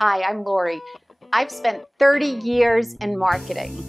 Hi, I'm Lori. I've spent 30 years in marketing.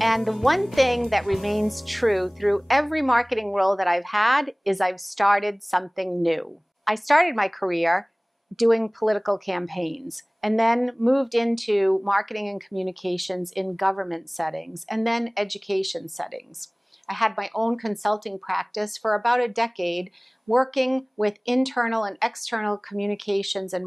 And the one thing that remains true through every marketing role that I've had is I've started something new. I started my career doing political campaigns and then moved into marketing and communications in government settings and then education settings. I had my own consulting practice for about a decade, working with internal and external communications and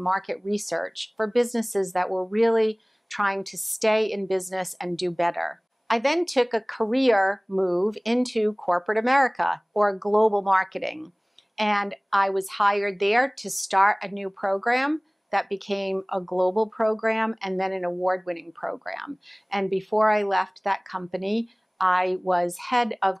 market research for businesses that were really trying to stay in business and do better. I then took a career move into corporate America or global marketing. And I was hired there to start a new program that became a global program and then an award winning program. And before I left that company, I was head of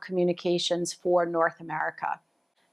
communications for North America.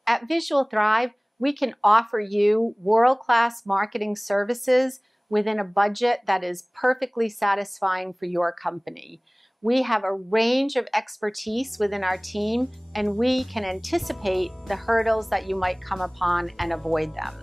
At Visual Thrive, we can offer you world class marketing services within a budget that is perfectly satisfying for your company. We have a range of expertise within our team, and we can anticipate the hurdles that you might come upon and avoid them.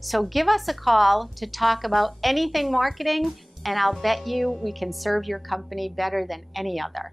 So give us a call to talk about anything marketing, and I'll bet you we can serve your company better than any other.